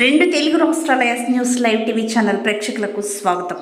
రెండు తెలుగు రాష్ట్రాల S news live TV channel ప్రేక్షకులకు స్వాగతం.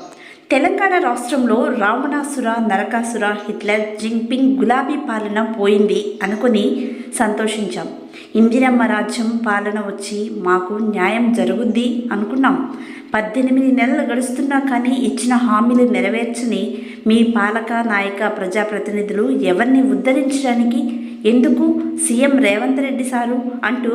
తెలంగాణ రాష్ట్రంలో రావణాసుర నరకాసుర హిట్లర్ జింపింగ్ గులాబీ పాలన పోయింది అనుకుని సంతోషించాం. ఇందిరమ్మ రాజ్యం పాలన వచ్చి మాకు న్యాయం జరుగుద్ది అనుకున్నాం. పద్దెనిమిది నెలలు గడుస్తున్నా కానీ ఇచ్చిన హామీలు నెరవేర్చని మీ పాలక నాయక ప్రజాప్రతినిధులు ఎవరిని ఉద్ధరించడానికి ఎందుకు సీఎం రేవంత్ రెడ్డి సారు అంటూ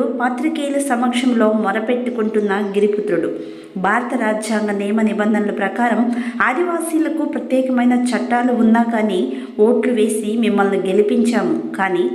పాత్రికేయుల సమక్షంలో మొరపెట్టుకుంటున్న గిరిపుత్రుడు. భారత రాజ్యాంగ నియమ నిబంధనల ప్రకారం ఆదివాసీలకు ప్రత్యేకమైన చట్టాలు ఉన్నా కానీ ఓట్లు వేసి మిమ్మల్ని గెలిపించాము. కానీ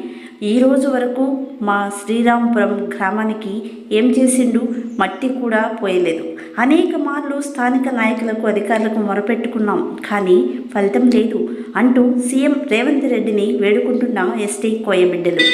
ఈ రోజు వరకు మా శ్రీరాంపురం గ్రామానికి ఏం చేసిండు? మట్టి కూడా పోయలేదు. అనేక మార్లు స్థానిక నాయకులకు అధికారులకు మొరపెట్టుకున్నాం. కానీ ఫలితం లేదు అంటూ సీఎం రేవంత్ రెడ్డిని వేడుకుంటున్న ఎస్టీ కోయబిడ్డలు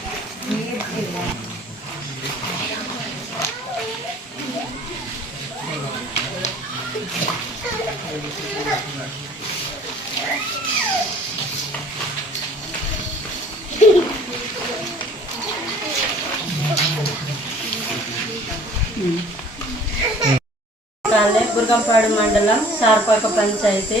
బుర్గంపాడు మండలం సార్పాక పంచాయతీ.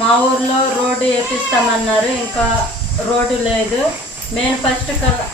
మా ఊర్లో రోడ్డు వేపిస్తామన్నారు ఇంకా రోడ్డు లేదు. మేము ఫస్ట్ కల్లా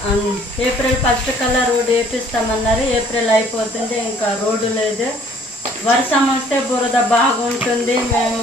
ఏప్రిల్ ఫస్ట్ కల్లా రోడ్డు వేపిస్తామన్నారు ఏప్రిల్ అయిపోతుంది ఇంకా రోడ్డు లేదు. వర్షం వస్తే బురద బాగుంటుంది. మేము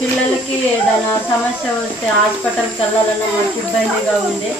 పిల్లలకి ఏదైనా సమస్య వస్తే హాస్పిటల్కి వెళ్ళాలన్నా మాకు ఇబ్బందిగా ఉంది.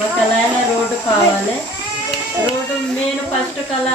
మాకు ఎలా రోడ్డు కావాలి. రోడ్డు నేను ఫస్ట్ కల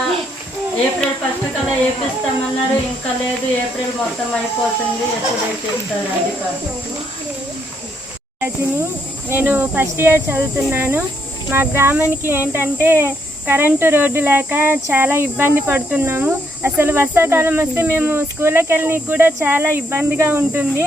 ఏప్రిల్ ఫస్ట్ కల వేపిస్తామన్నారు ఇంకా లేదు ఏప్రిల్ మొత్తం అయిపోతుంది. ఎప్పుడు వేపిస్తారు అధికారులు? రజని నేను ఫస్ట్ ఇయర్ చదువుతున్నాను. మా గ్రామానికి ఏంటంటే కరెంటు రోడ్డు లేక చాలా ఇబ్బంది పడుతున్నాము. అసలు వర్షాకాలం వస్తే మేము స్కూల్కి వెళ్ళి కూడా చాలా ఇబ్బందిగా ఉంటుంది.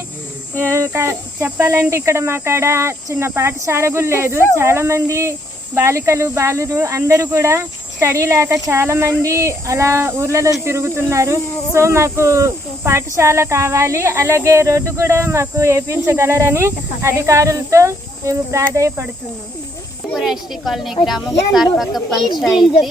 చెప్పాలంటే ఇక్కడ మా కాడ చిన్న పాఠశాల కూడా లేదు. చాలామంది బాలికలు బాలురు అందరూ కూడా స్టడీ లేక చాలామంది అలా ఊర్లలో తిరుగుతున్నారు. సో మాకు పాఠశాల కావాలి. అలాగే రోడ్డు కూడా మాకు వేపించగలరని అధికారులతో మేము ప్రాధాయపడుతున్నాం. ఎస్టీ కాలనీ గ్రామం సార్పక్క పంచాయతీ.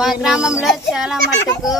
మా గ్రామంలో చాలా మట్టుకు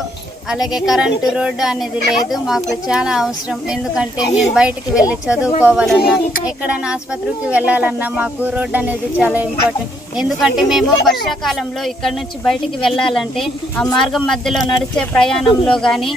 అలాగే కరెంటు రోడ్డు అనేది లేదు. మాకు చాలా అవసరం. ఎందుకంటే మేము బయటికి వెళ్ళి చదువుకోవాలన్నా ఎక్కడైనా ఆసుపత్రికి వెళ్ళాలన్నా మాకు రోడ్డు అనేది చాలా ఇంపార్టెంట్. ఎందుకంటే మేము వర్షాకాలంలో ఇక్కడ నుంచి బయటికి వెళ్ళాలంటే ఆ మార్గం మధ్యలో నడిచే ప్రయాణంలో కానీ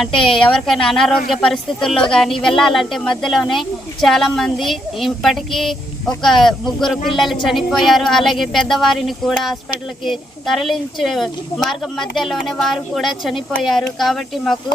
అంటే ఎవరికైనా అనారోగ్య పరిస్థితుల్లో కానీ వెళ్ళాలంటే మధ్యలోనే చాలామంది ఇప్పటికీ ఒక ముగ్గురు పిల్లలు చనిపోయారు. అలాగే పెద్దవారిని కూడా హాస్పిటల్కి తరలించే మార్గం మధ్యలోనే వారు కూడా చనిపోయారు. కాబట్టి మాకు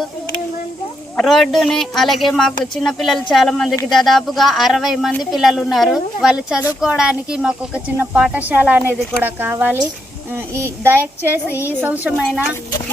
రోడ్డుని అలాగే మాకు చిన్న పిల్లలు చాలా మందికి దాదాపుగా అరవై మంది పిల్లలు ఉన్నారు. వాళ్ళు చదువుకోవడానికి మాకు ఒక చిన్న పాఠశాల అనేది కూడా కావాలి. ఈ దయచేసి ఈ సంవత్సరమైనా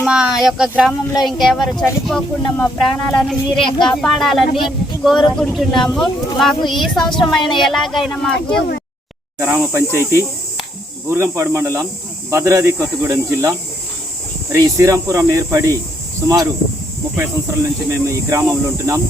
మా యొక్క గ్రామంలో ఇంకెవరు చనిపోకుండా మా ప్రాణాలను మీరే కాపాడాలని కోరుకుంటున్నాము. మాకు ఈ సంవత్సరమైన ఎలాగైనా మాకు గ్రామ పంచాయతీ బూర్గంపాడు మండలం భద్రాద్రి కొత్తగూడెం జిల్లా మరి శ్రీరాంపురం ఏర్పడి సుమారు ముప్పై సంవత్సరాల నుంచి మేము ఈ గ్రామంలో ఉంటున్నాం.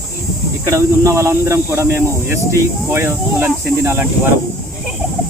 ఇక్కడ ఉన్న వాళ్ళందరం కూడా మేము ఎస్టీ కోయ కులానికి చెందిన అలాంటి వరం.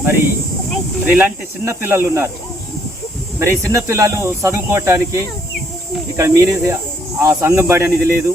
మరి మరి ఇలాంటి చిన్న పిల్లలు ఉన్నారు. మరి చిన్నపిల్లలు చిన్న పిల్లలు చదువుకోవటానికి ఇక్కడ మీని ఆ సంఘం బడి అనేది లేదు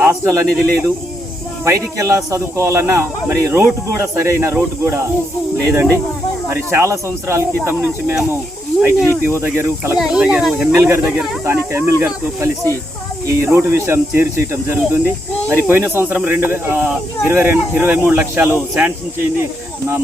హాస్టల్ అనేది లేదు. బయటికి వెళ్ళా చదువుకోవాలన్నా మరి రోడ్డు కూడా సరైన రోడ్డు కూడా లేదండి. మరి చాలా సంవత్సరాల క్రితం నుంచి మేము ఐటీపీఓ దగ్గర కలెక్టర్ దగ్గర ఎమ్మెల్యే గారి దగ్గరకు స్థానిక ఎమ్మెల్యే గారితో కలిసి ఈ రోడ్డు విషయం చేరు చేయటం జరుగుతుంది. మరి పోయిన సంవత్సరం రెండు ఇరవై రెండు ఇరవై మూడు లక్షలు శాంక్షన్ చేయండి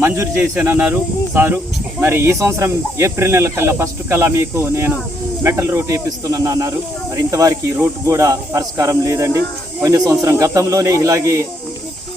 మంజూరు చేశానన్నారు సారు. మరి ఈ సంవత్సరం ఏప్రిల్ నెల కల్లా ఫస్ట్ కల్లా మీకు నేను మెటల్ రోడ్ వేపిస్తున్నాను అన్నారు. మరి ఇంతవరకు ఈ రోడ్ కూడా పరిష్కారం లేదండి. కొన్ని సంవత్సరం గతంలోనే ఇలాగే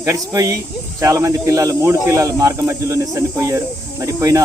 గడిచిపోయి చాలామంది పిల్లలు మూడు పిల్లలు మార్గ మధ్యలోనే చనిపోయారు. మరి పోయిన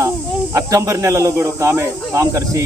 అక్టోబర్ నెలలో కూడా ఒక ఆమె పాము కలిసి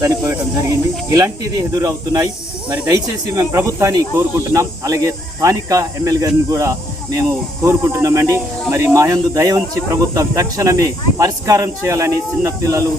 చనిపోయడం జరిగింది. ఇలాంటిది ఎదురవుతున్నాయి. మరి దయచేసి మేము ప్రభుత్వాన్ని కోరుకుంటున్నాం. అలాగే స్థానిక ఎమ్మెల్యే గారిని కూడా మేము కోరుకుంటున్నామండి. మరి మాయందు దయ ఉంచి ప్రభుత్వం తక్షణమే పరిష్కారం చేయాలని చిన్నపిల్లలు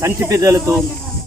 సంచి బిడ్డలతో